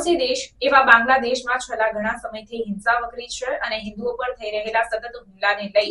પડોશી દેશ એવા બાંગ્લાદેશમાં છેલ્લા ઘણા સમયથી હિંસા વકરી છે અને હિન્દુઓ પર થઈ રહેલા સતત હુમલાને લઈ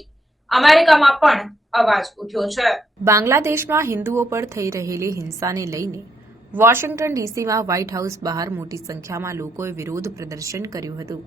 અમેરિકામાં પણ અવાજ ઉઠ્યો છે. બાંગ્લાદેશમાં હિન્દુઓ પર થઈ રહેલી હિંસાને લઈને વોશિંગ્ટન ડીસીમાં વ્હાઇટ હાઉસ બહાર મોટી સંખ્યામાં લોકોએ વિરોધ પ્રદર્શન કર્યું હતું.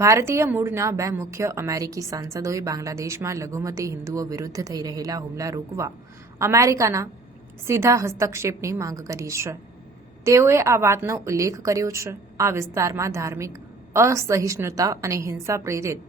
ભારતીય મૂળના બે મુખ્ય અમેરિકી સાંસદોએ બાંગ્લાદેશમાં લઘુમતી હિન્દુઓ વિરુદ્ધ થઈ રહેલા હુમલા રોકવા અમેરિકાના સીધા હસ્તક્ષેપની માંગ કરી છે. તેઓએ આ વાતનો ઉલ્લેખ કર્યો છે. આ વિસ્તારમાં ધાર્મિક અસહિષ્ણુતા અને હિંસા પ્રેરિત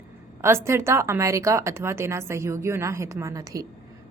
અસ્થિરતા અમેરિકા અથવા તેના સહયોગીઓના હિતમાં નથી.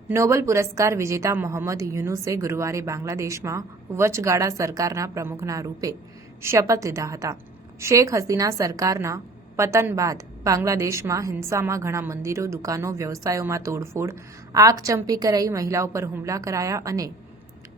નોબેલ પુરસ્કાર વિજેતા મોહમ્મદ યુનુસે ગુરુવારે બાંગ્લાદેશમાં વચગાળા સરકારના પ્રમુખના રૂપે શપથ લીધા હતા. શેખ હસીના સરકારના પતન બાદ બાંગ્લાદેશમાં હિંસામાં ઘણા મંદિરો, દુકાનો, વ્યવસાયોમાં તોડફોડ, આગ ચંપી કરાઈ, મહિલાઓ પર હુમલા કરાયા અને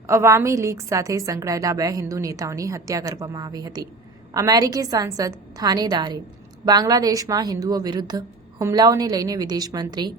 અવામી લીગ સાથે સંકળાયેલા બે હિન્દુ નેતાઓની હત્યા કરવામાં આવી હતી. અમેરિકી સાંસદ થાનેદારે બાંગ્લાદેશમાં હિન્દુઓ વિરુદ્ધ હુમલાઓને લઈને વિદેશ મંત્રી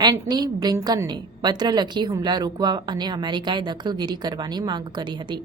એન્ટની બ્લિન્કનને પત્ર લખી હુમલા રોકવા અને અમેરિકાએ દખલગીરી કરવાની માંગ કરી હતી.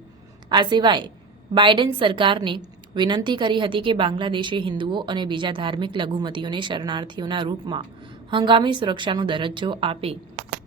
આ સિવાય, બાઇડેન સરકારને વિનંતી કરી હતી કે બાંગ્લાદેશે હિન્દુઓ અને બીજા ધાર્મિક લઘુમતીઓને શરણાર્થીઓના રૂપમાં હંગામી સુરક્ષાનો દરજ્જો આપે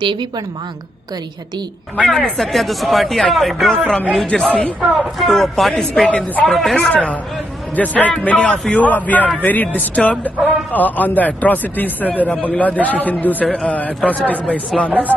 તેવી પણ માંગ કરી હતી My name is Satya Dusupati. I, I drove from New Jersey to participate in this protest. Uh, just like many of you, uh, we are very disturbed uh, on the atrocities uh, that are Bangladeshi Hindus, uh, uh, atrocities by Islamists.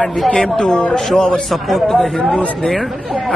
And we came to show our support to the Hindus there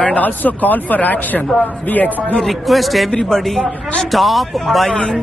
and also call for action. We, ex- we request everybody stop buying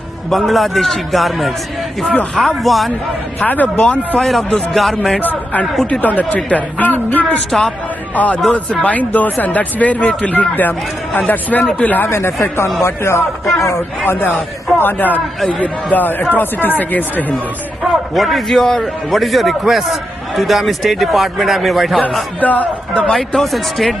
Bangladeshi garments. If you have one, have a bonfire of those garments and put it on the Twitter. We need to stop uh, those buying those, and that's where it will hit them, and that's when it will have an effect on what uh, uh, on the on the, uh, the atrocities against the Hindus. What is your what is your request to the I mean, State Department, I mean White House? The, the the White House and State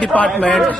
Department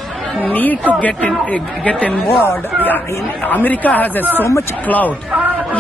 need to get in uh, get involved. In, America has uh, so much clout.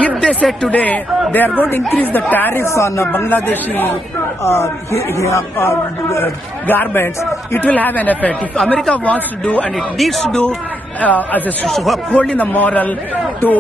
If they say today they are going to increase the tariffs on uh, Bangladeshi uh, uh, uh, garments, it will have an effect. If America wants to do and it needs to do uh, as a holding the moral to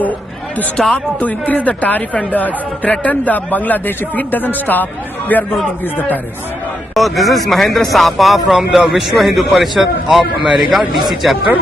to stop to increase the tariff and uh, threaten the Bangladesh. If it doesn't stop, we are going to increase the tariffs. So this is Mahendra Sapa from the Vishwa Hindu Parishad of America, DC chapter.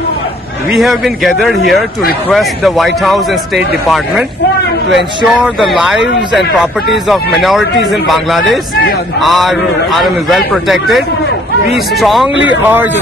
We have been gathered here to request the White House and State Department to ensure the lives and properties of minorities in Bangladesh are, are well protected. We strongly urge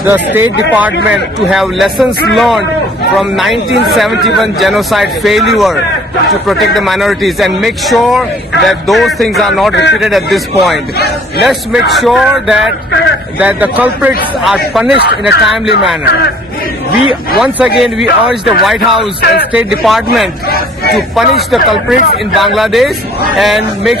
the State Department to have lessons learned from 1971 genocide failure to protect the minorities and make sure that those things are not repeated at this point. Let's make sure that that the culprits are punished in a timely manner. We once again we urge the White House and State Department to punish the culprits in Bangladesh and make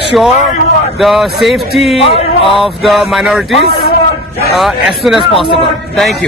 sure the safety of the minorities uh, as soon as possible. Thank you.